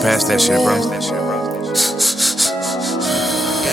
pass that shit, bro.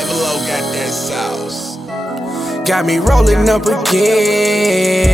below got that sauce. Got me rolling up again.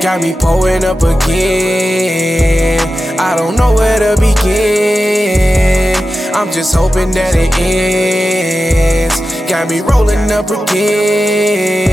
Got me pulling up again. I don't know where to begin. I'm just hoping that it ends. Got me rolling up again.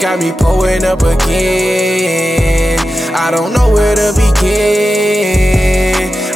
Got me pulling up again. I don't know where to begin.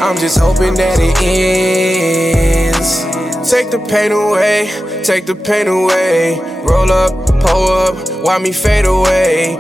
I'm just hoping that it ends. Take the pain away, take the pain away. Roll up, pull up, why me fade away?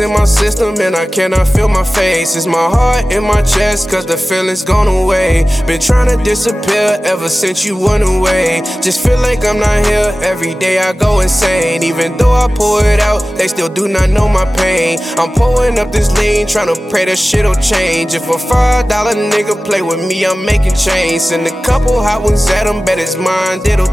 In my system and I cannot feel my face. It's my heart in my chest, cause the feeling's gone away. Been trying to disappear ever since you went away. Just feel like I'm not here, every day I go insane. Even though I pull it out, they still do not know my pain. I'm pulling up this lean, trying to pray that shit'll change. If a five dollar nigga play with me, I'm making change. Send a couple hot ones at him, bet his mind it'll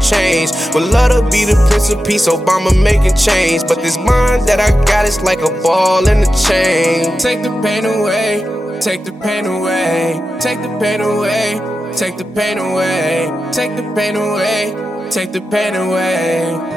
change. Would love to be the prince of peace, Obama making change. But this mind that I got is like a ball in a chain. Take the pain away, take the pain away, take the pain away, take the pain away, take the pain away, take the pain away.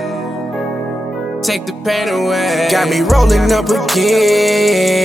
Take the pain away. Got me rolling up again.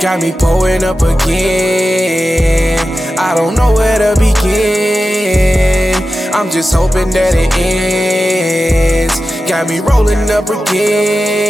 Got me pulling up again. I don't know where to begin. I'm just hoping that it ends. Got me rolling up again.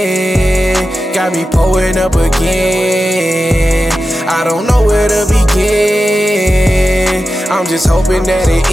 Got me pulling up again. I don't know where to begin. I'm just hoping that it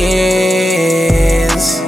ends.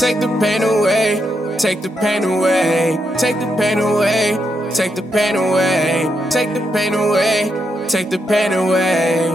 Take the pain away. Take the pain away. Take the pain away. Take the pain away. Take the pain away. Take the pain away.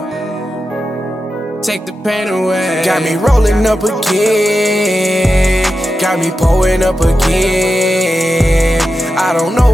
Take the pain away. Got me rolling up again. Got me pulling up again. I don't know.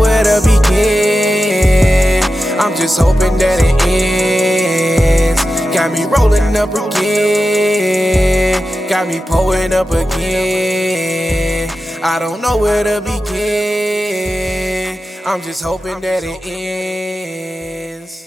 Just hoping that it ends. Got me rolling up again. Got me pulling up again. I don't know where to begin. I'm just hoping that it ends.